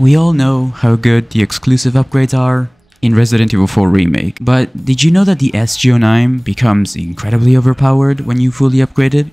We all know how good the exclusive upgrades are in Resident Evil 4 Remake, but did you know that the SG09 becomes incredibly overpowered when you fully upgrade it?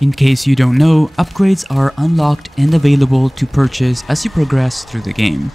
In case you don't know, upgrades are unlocked and available to purchase as you progress through the game.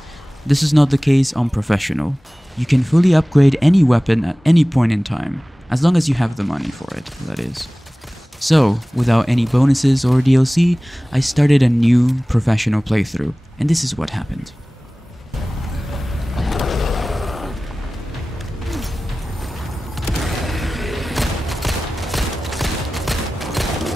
This is not the case on Professional. You can fully upgrade any weapon at any point in time, as long as you have the money for it, that is. So, without any bonuses or DLC, I started a new professional playthrough, and this is what happened.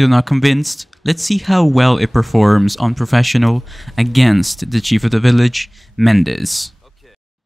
Still not convinced? Let's see how well it performs on professional against the chief of the village, Mendez.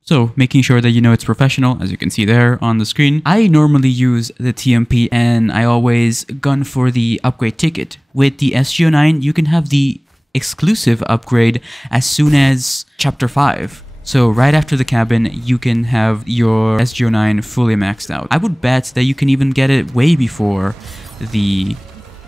So, making sure that you know it's professional, as you can see there on the screen. I normally use the TMP and I always gun for the upgrade ticket. With the SG09, you can have the exclusive upgrade as soon as Chapter 5. So right after the cabin, you can have your SG09 fully maxed out. I would bet that you can even get it way before the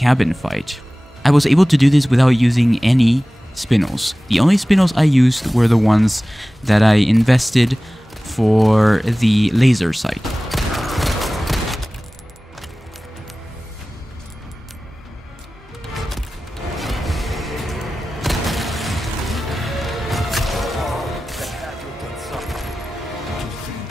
cabin fight. I was able to do this without using any spinels. The only spinels I used were the ones that I invested for the laser sight.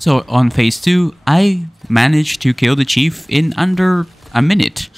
So on phase 2, I managed to kill the chief in under a minute.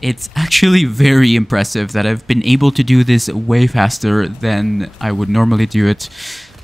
It's actually very impressive that I've been able to do this way faster than I would normally do it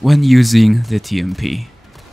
when using the TMP.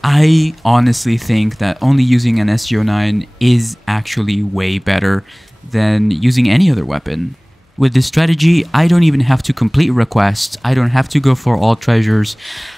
I honestly think that only using an SG09 is actually way better than using any other weapon. With this strategy, I don't even have to complete requests, I don't have to go for all treasures,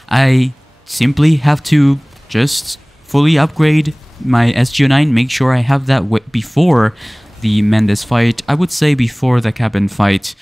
I simply have to just fully upgrade my SG09, make sure I have that before the Mendez fight, I would say before the cabin fight,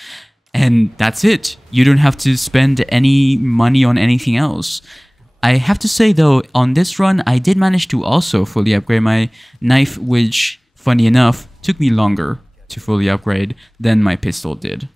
and that's it. You don't have to spend any money on anything else. I have to say though, on this run, I did manage to also fully upgrade my knife, which, funny enough, took me longer to fully upgrade than my pistol did.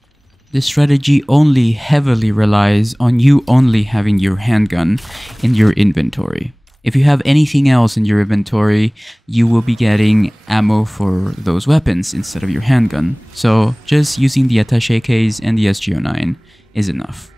This strategy only heavily relies on you only having your handgun in your inventory. If you have anything else in your inventory, you will be getting ammo for those weapons instead of your handgun. So just using the attaché case and the SG09 is enough.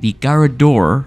The Garrador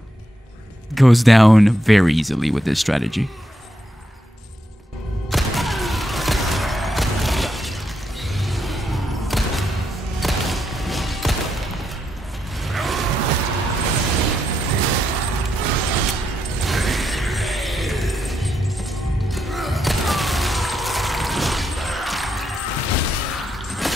goes down very easily with this strategy.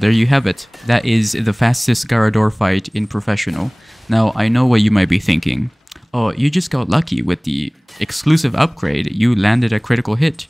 There you have it. That is the fastest Garrador fight in Professional. Now, I know what you might be thinking. Oh, you just got lucky with the exclusive upgrade. You landed a critical hit.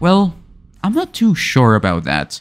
Well, I'm not too sure about that.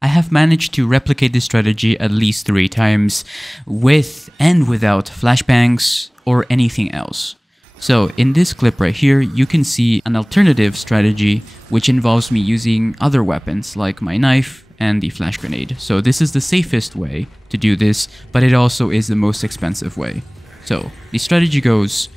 I have managed to replicate this strategy at least three times with and without flashbangs or anything else. So in this clip right here, you can see an alternative strategy which involves me using other weapons like my knife and the flash grenade. So this is the safest way to do this, but it also is the most expensive way. So the strategy goes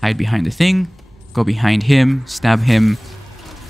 hide behind the thing, go behind him, stab him,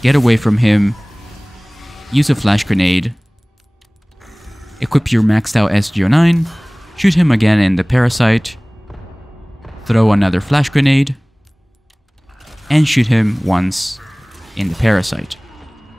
get away from him, use a flash grenade, equip your maxed out SG09, shoot him again in the parasite, throw another flash grenade, and shoot him once in the parasite.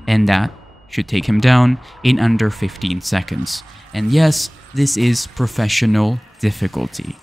And that should take him down in under 15 seconds. And yes, this is professional difficulty.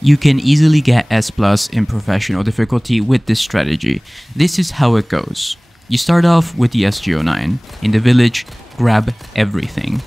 You can easily get S plus in professional difficulty with this strategy. This is how it goes. You start off with the SG09. In the village, grab everything,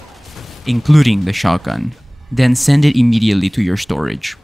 including the shotgun. Then send it immediately to your storage.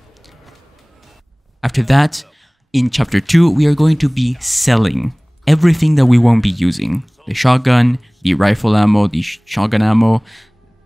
After that, in chapter 2, we are going to be selling everything that we won't be using. The shotgun, the rifle ammo, the shotgun ammo,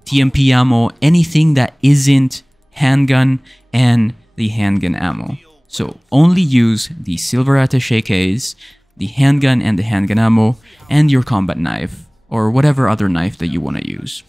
TMP ammo, anything that isn't handgun and the handgun ammo. So only use the silver attaché case, the handgun and the handgun ammo, and your combat knife, or whatever other knife that you want to use.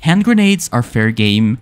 Hand grenades are fair game,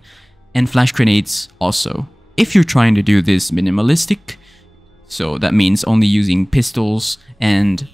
and flash grenades also. If you're trying to do this minimalistic, so that means only using pistols and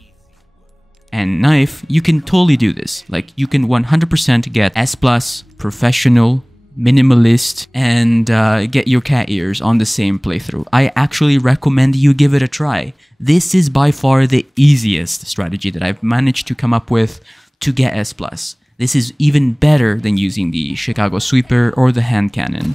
and knife, you can totally do this. Like you can 100% get S plus, professional, minimalist, and uh, get your cat ears on the same playthrough. I actually recommend you give it a try. This is by far the easiest strategy that I've managed to come up with to get S plus. This is even better than using the Chicago Sweeper or the hand cannon.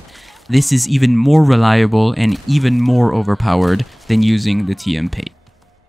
This is even more reliable and even more overpowered than using the TMP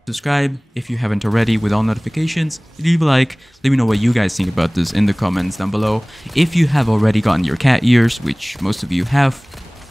subscribe if you haven't already with all notifications, leave a like, let me know what you guys think about this in the comments down below. If you have already gotten your cat ears, which most of you have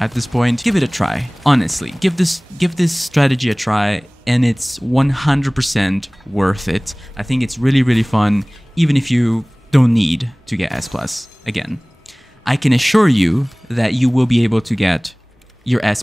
at this point, give it a try. Honestly, give this give this strategy a try and it's 100% worth it. I think it's really really fun even if you don't need to get S+. Plus Again, I can assure you that you will be able to get your S+,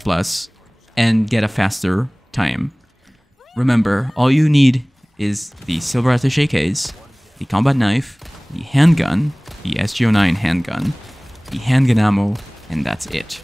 and get a faster time. Remember, all you need is the silver attaché case, the combat knife, the handgun, the SG09 handgun, the handgun ammo, and that's it.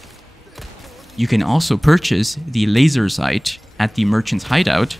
You can also purchase the laser sight at the merchant's hideout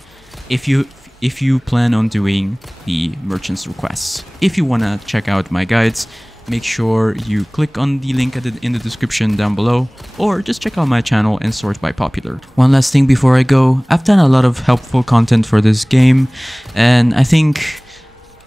if you if you plan on doing the merchant's requests. If you want to check out my guides, make sure you click on the link in the description down below or just check out my channel and sort by popular. One last thing before I go, I've done a lot of helpful content for this game and I think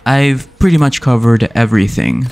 I've pretty much covered everything.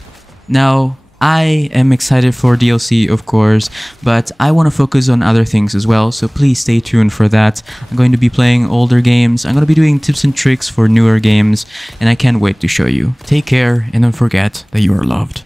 Now, I am excited for DLC, of course, but I want to focus on other things as well, so please stay tuned for that. I'm going to be playing older games, I'm going to be doing tips and tricks for newer games, and I can't wait to show you. Take care, and don't forget that you are loved.